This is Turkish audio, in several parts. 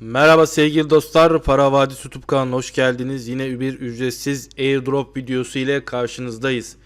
Merhaba sevgili dostlar, Para Vadisi YouTube kanalına hoş geldiniz. Yine bir ücretsiz airdrop videosu ile karşınızdayız.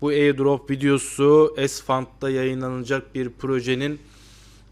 Bu airdrop videosu Esfant'ta yayınlanacak bir projenin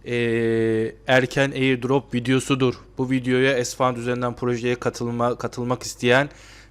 eee, erken airdrop videosudur. Bu videoya Esfant üzerinden projeye katılma, katılmak isteyen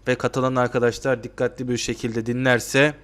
ve katılan arkadaşlar dikkatli bir şekilde dinlerse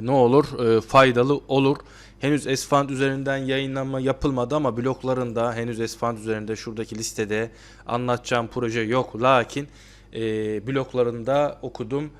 ne olur? E, faydalı olur. Henüz Esfand üzerinden yayınlanma yapılmadı ama bloklarında henüz Esfand üzerinde şuradaki listede anlatacağım proje yok. Lakin e, bloklarında okudum.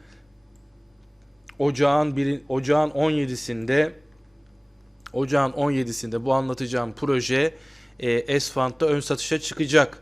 Ocağın bir, Ocağın 17'sinde Ocağın 17'sinde bu anlatacağım proje e, Esfand'da ön satışa çıkacak.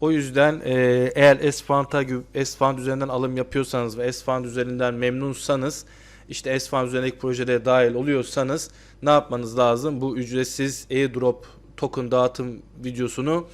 O yüzden e, eğer Esfand'a Esfand üzerinden alım yapıyorsanız ve Esfand üzerinden memnunsanız işte Esfand üzerindeki projelere dahil oluyorsanız ne yapmanız lazım? Bu ücretsiz airdrop token dağıtım videosunu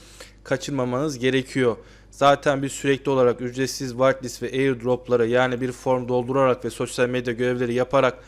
kaçırmamanız gerekiyor. Zaten biz sürekli olarak ücretsiz whitelist ve airdropları yani bir form doldurarak ve sosyal medya görevleri yaparak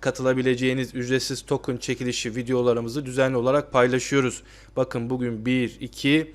katılabileceğiniz ücretsiz token çekilişi videolarımızı düzenli olarak paylaşıyoruz. Bakın bugün 1, 2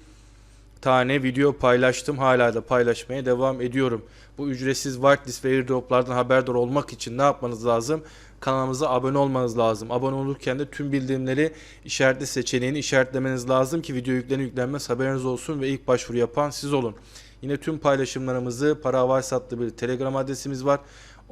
tane video paylaştım. Hala da paylaşmaya devam ediyorum. Bu ücretsiz whitelist ve airdroplardan haberdar olmak için ne yapmanız lazım? Kanalımıza abone olmanız lazım. Abone olurken de tüm bildirimleri işaretli seçeneğini işaretlemeniz lazım ki video yüklenir yüklenmez haberiniz olsun ve ilk başvuru yapan siz olun. Yine tüm paylaşımlarımızı Para Havaysa adlı bir Telegram adresimiz var.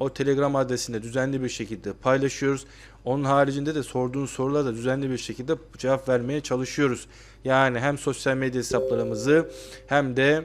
O Telegram adresinde düzenli bir şekilde paylaşıyoruz. Onun haricinde de sorduğunuz sorulara da düzenli bir şekilde cevap vermeye çalışıyoruz. Yani hem sosyal medya hesaplarımızı hem de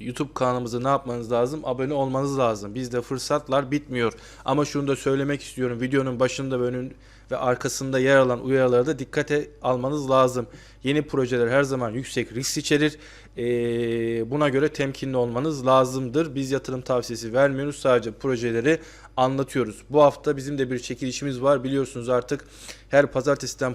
YouTube kanalımızı ne yapmanız lazım? Abone olmanız lazım. Bizde fırsatlar bitmiyor. Ama şunu da söylemek istiyorum. Videonun başında ve önün ve arkasında yer alan uyarılara da dikkate almanız lazım. Yeni projeler her zaman yüksek risk içerir. Ee, buna göre temkinli olmanız lazımdır. Biz yatırım tavsiyesi vermiyoruz. Sadece projeleri anlatıyoruz. Bu hafta bizim de bir çekilişimiz var. Biliyorsunuz artık her pazartesiden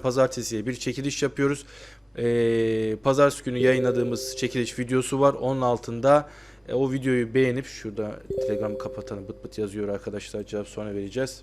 pazartesiye bir çekiliş yapıyoruz. Ee, pazartesi günü yayınladığımız çekiliş videosu var. Onun altında e, o videoyu beğenip şurada Telegram kapatanı bıt bıt yazıyor arkadaşlar. Cevap sonra vereceğiz.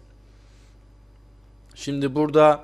Şimdi burada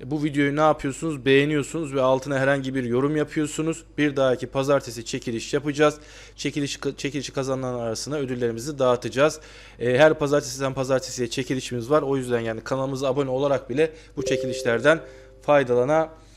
e, bu videoyu ne yapıyorsunuz? Beğeniyorsunuz ve altına herhangi bir yorum yapıyorsunuz. Bir dahaki pazartesi çekiliş yapacağız. Çekiliş çekilişi kazananlar arasına ödüllerimizi dağıtacağız. E, her pazartesiden pazartesiye çekilişimiz var. O yüzden yani kanalımıza abone olarak bile bu çekilişlerden faydalanabilirsiniz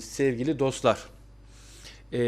sevgili dostlar. E,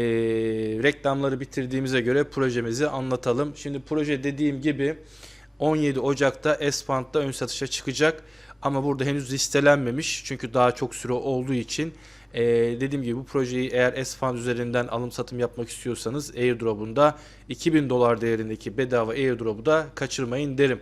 reklamları bitirdiğimize göre projemizi anlatalım. Şimdi proje dediğim gibi 17 Ocak'ta Espant'ta ön satışa çıkacak. Ama burada henüz listelenmemiş. Çünkü daha çok süre olduğu için e, dediğim gibi bu projeyi eğer Esfand üzerinden alım satım yapmak istiyorsanız airdrop'unda 2000 dolar değerindeki bedava airdrop'u da kaçırmayın derim.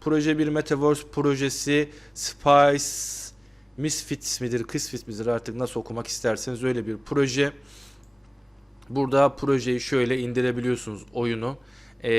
Proje bir Metaverse projesi Spice Misfits midir, Kısfit midir artık nasıl okumak isterseniz öyle bir proje. Burada projeyi şöyle indirebiliyorsunuz oyunu. Ee,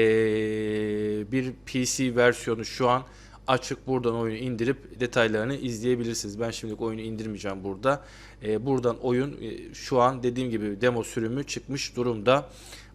bir PC versiyonu şu an açık. Buradan oyunu indirip detaylarını izleyebilirsiniz. Ben şimdilik oyunu indirmeyeceğim burada. Ee, buradan oyun e, şu an dediğim gibi demo sürümü çıkmış durumda.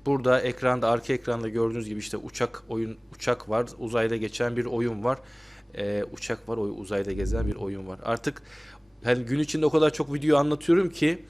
Burada ekranda arka ekranda gördüğünüz gibi işte uçak oyun uçak var. Uzayda geçen bir oyun var. Ee, uçak var, o uzayda gezen bir oyun var. Artık hani gün içinde o kadar çok video anlatıyorum ki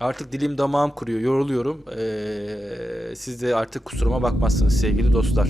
Artık dilim damağım kuruyor, yoruluyorum. Ee, siz de artık kusuruma bakmazsınız sevgili dostlar.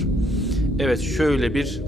Evet şöyle bir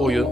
oyun.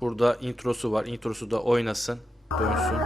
Burada introsu var. Introsu da oynasın, dönsün.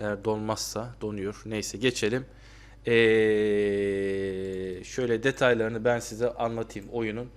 Eğer donmazsa donuyor. Neyse geçelim. Ee, şöyle detaylarını ben size anlatayım oyunun.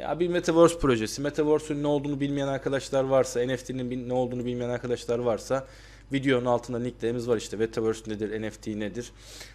Ya bir Metaverse projesi. Metaverse'ün ne olduğunu bilmeyen arkadaşlar varsa, NFT'nin ne olduğunu bilmeyen arkadaşlar varsa videonun altında linklerimiz var işte. Metaverse nedir, NFT nedir?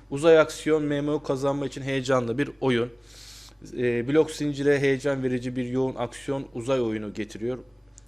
Uzay aksiyon MMO kazanma için heyecanlı bir oyun. Ee, blok zincire heyecan verici bir yoğun aksiyon uzay oyunu getiriyor.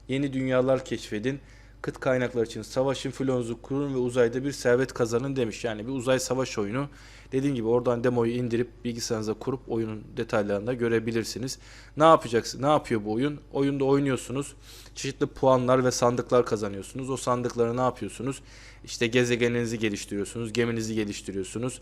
Yeni dünyalar keşfedin. Kıt kaynaklar için savaşın, filonuzu kurun ve uzayda bir servet kazanın demiş. Yani bir uzay savaş oyunu. Dediğim gibi oradan demoyu indirip bilgisayarınıza kurup oyunun detaylarını da görebilirsiniz. Ne yapacaksın? Ne yapıyor bu oyun? Oyunda oynuyorsunuz. Çeşitli puanlar ve sandıklar kazanıyorsunuz. O sandıkları ne yapıyorsunuz? İşte gezegeninizi geliştiriyorsunuz, geminizi geliştiriyorsunuz.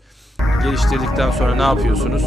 Geliştirdikten sonra ne yapıyorsunuz?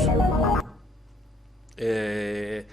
Ee,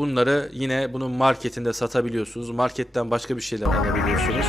bunları yine bunun marketinde satabiliyorsunuz. Marketten başka bir şeyler alabiliyorsunuz.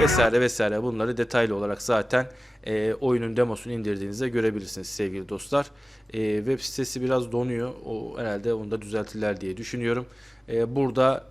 vesaire vesaire bunları detaylı olarak zaten e, oyunun demosunu indirdiğinizde görebilirsiniz sevgili dostlar. E, web sitesi biraz donuyor. O herhalde onu da düzeltirler diye düşünüyorum. E, burada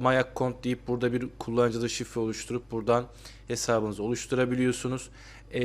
Mayak kont deyip burada bir kullanıcıda şifre oluşturup buradan hesabınızı oluşturabiliyorsunuz. Ee,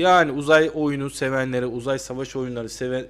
yani uzay oyunu sevenlere, uzay savaş oyunları seven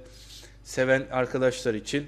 seven arkadaşlar için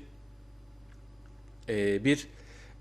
e, bir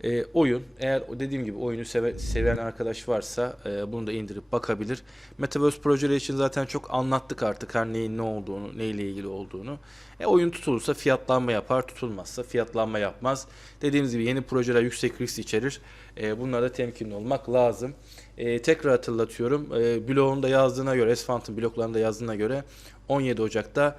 e, oyun. Eğer dediğim gibi oyunu seve, seven arkadaş varsa e, bunu da indirip bakabilir. Metaverse projeleri için zaten çok anlattık artık her neyin ne olduğunu, neyle ilgili olduğunu. E, oyun tutulursa fiyatlanma yapar, tutulmazsa fiyatlanma yapmaz. Dediğimiz gibi yeni projeler yüksek risk içerir. E, bunlara temkinli olmak lazım. E, tekrar hatırlatıyorum. E, bloğunda yazdığına göre, Esfant'ın bloklarında yazdığına göre 17 Ocak'ta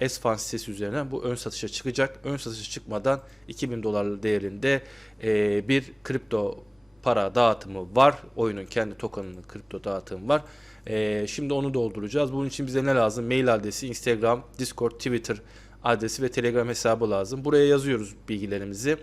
Esfan sitesi üzerinden bu ön satışa çıkacak. Ön satışa çıkmadan 2000 dolar değerinde e, bir kripto para dağıtımı var. Oyunun kendi tokenının kripto dağıtımı var. E, şimdi onu dolduracağız. Bunun için bize ne lazım? Mail adresi, Instagram, Discord, Twitter adresi ve Telegram hesabı lazım. Buraya yazıyoruz bilgilerimizi.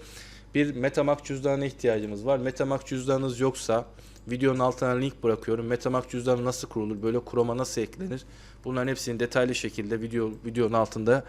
Bir Metamask cüzdanına ihtiyacımız var. Metamask cüzdanınız yoksa videonun altına link bırakıyorum. Metamask cüzdanı nasıl kurulur? Böyle Chrome'a nasıl eklenir? Bunların hepsini detaylı şekilde video videonun altında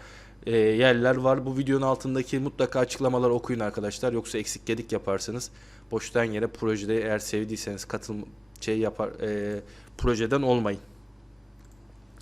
e, yerler var. Bu videonun altındaki mutlaka açıklamaları okuyun arkadaşlar. Yoksa eksik gedik yaparsınız. Boştan yere projede eğer sevdiyseniz katıl şey yapar e, projeden olmayın.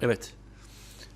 Evet.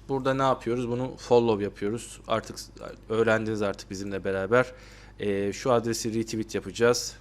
Burada ne yapıyoruz? Bunu follow yapıyoruz. Artık öğrendiniz artık bizimle beraber. E, şu adresi retweet yapacağız.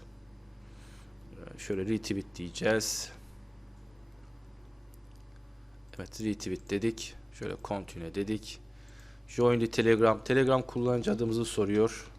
Şöyle retweet diyeceğiz. Evet retweet dedik. Şöyle continue dedik. Join the Telegram. Telegram kullanıcı adımızı soruyor.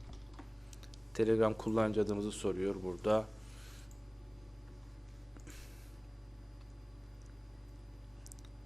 Telegram kullanıcı adımızı soruyor burada.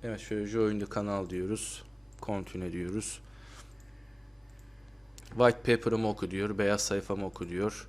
Evet şöyle join the kanal diyoruz. Continue diyoruz. White paper'ımı oku diyor. Beyaz sayfamı oku diyor.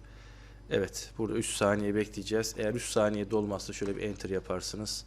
Evet burada 3 saniye bekleyeceğiz. Eğer 3 saniye dolmazsa şöyle bir enter yaparsınız.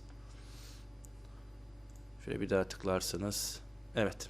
Şöyle bir daha tıklarsınız. Evet.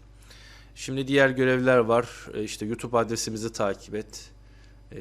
Şimdi diğer görevler var. E, İşte YouTube adresimizi takip et. Ee,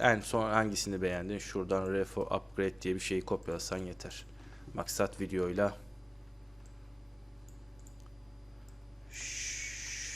en son hangisini beğendin? Şuradan refo upgrade diye bir şeyi kopyalasan yeter. Maksat videoyla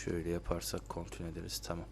şöyle yaparsak kontrol ederiz. Tamam.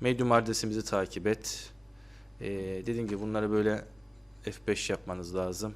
Medium adresimizi takip et. Ee, dediğim gibi bunları böyle F5 yapmanız lazım.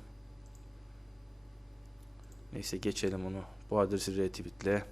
Neyse geçelim onu. Bu adresi retweetle.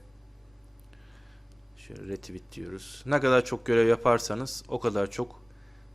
Şöyle retweet diyoruz. Ne kadar çok görev yaparsanız o kadar çok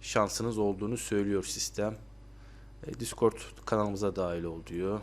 şansınız olduğunu söylüyor sistem. E, Discord kanalımıza dahil ol diyor.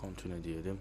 Continue diyelim.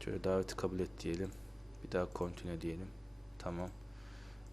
Şöyle daveti kabul et diyelim. Bir daha continue diyelim. Tamam.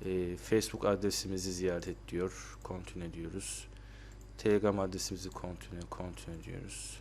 E, Facebook adresimizi ziyaret et diyor. Continue diyoruz. Telegram adresimizi continue, continue diyoruz.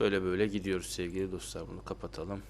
Böyle böyle gidiyoruz sevgili dostlar. Bunu kapatalım.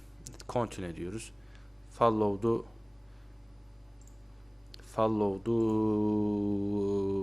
Continue diyoruz. Follow'du Follow'du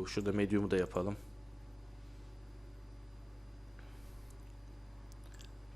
şurada medium'u da yapalım.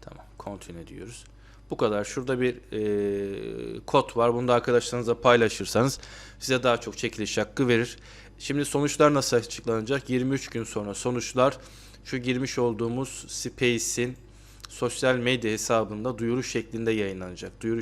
Tamam. Continue diyoruz. Bu kadar. Şurada bir e, kod var. Bunu da arkadaşlarınızla paylaşırsanız size daha çok çekiliş hakkı verir. Şimdi sonuçlar nasıl açıklanacak? 23 gün sonra sonuçlar şu girmiş olduğumuz Space'in sosyal medya hesabında duyuru şeklinde yayınlanacak. Duyuru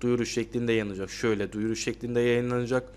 duyuru şeklinde yayınlanacak. Şöyle duyuru şeklinde yayınlanacak.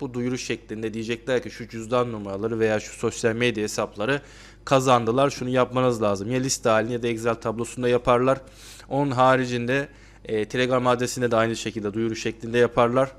Bu duyuru şeklinde diyecekler ki şu cüzdan numaraları veya şu sosyal medya hesapları kazandılar. Şunu yapmanız lazım. Ya liste halinde ya da Excel tablosunda yaparlar. Onun haricinde e, Telegram adresinde de aynı şekilde duyuru şeklinde yaparlar.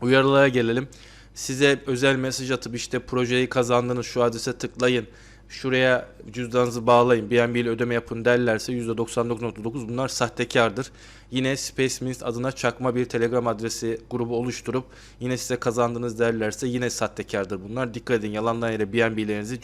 Uyarılara gelelim. Size özel mesaj atıp işte projeyi kazandınız şu adrese tıklayın şuraya cüzdanınızı bağlayın, BNB ile ödeme yapın derlerse %99.9 bunlar sahtekardır. Yine Space Mint adına çakma bir Telegram adresi grubu oluşturup yine size kazandınız derlerse yine sahtekardır bunlar. Dikkat edin yalandan yere BNB'lerinizi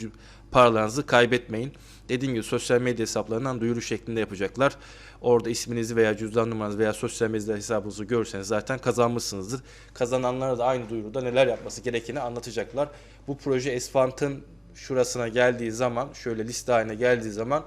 paralarınızı kaybetmeyin. Dediğim gibi sosyal medya hesaplarından duyuru şeklinde yapacaklar. Orada isminizi veya cüzdan numaranızı veya sosyal medya hesabınızı görürseniz zaten kazanmışsınızdır. Kazananlara da aynı duyuruda neler yapması gerektiğini anlatacaklar. Bu proje Esfant'ın şurasına geldiği zaman şöyle liste haline geldiği zaman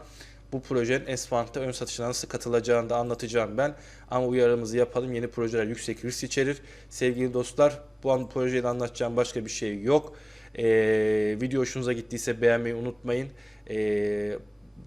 bu projenin Esfant'ta ön satışına nasıl katılacağını da anlatacağım ben. Ama uyarımızı yapalım. Yeni projeler yüksek risk içerir. Sevgili dostlar bu an projede anlatacağım başka bir şey yok. Ee, video hoşunuza gittiyse beğenmeyi unutmayın. Ee,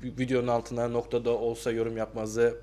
videonun altına noktada olsa yorum yapmanızı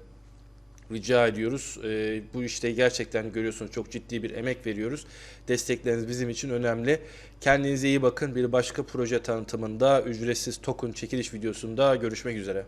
rica ediyoruz. Ee, bu işte gerçekten görüyorsunuz çok ciddi bir emek veriyoruz. Destekleriniz bizim için önemli. Kendinize iyi bakın. Bir başka proje tanıtımında ücretsiz token çekiliş videosunda görüşmek üzere.